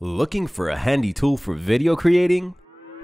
Looking for a handy tool for video creating?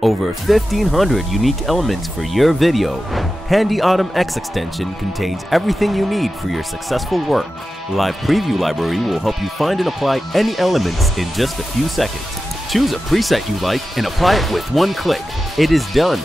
Over 1500 unique elements for your video. Handy Autumn X extension contains everything you need for your successful work. Live Preview Library will help you find and apply any elements in just a few seconds. Choose a preset you like and apply it with one click. It is done.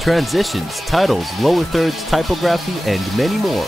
Transitions, titles, lower thirds, typography, and many more.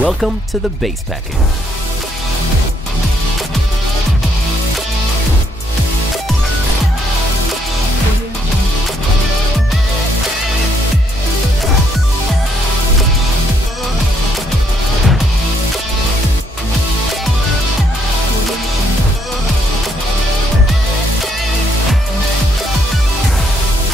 Welcome to the base package.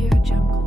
Audio Jungle.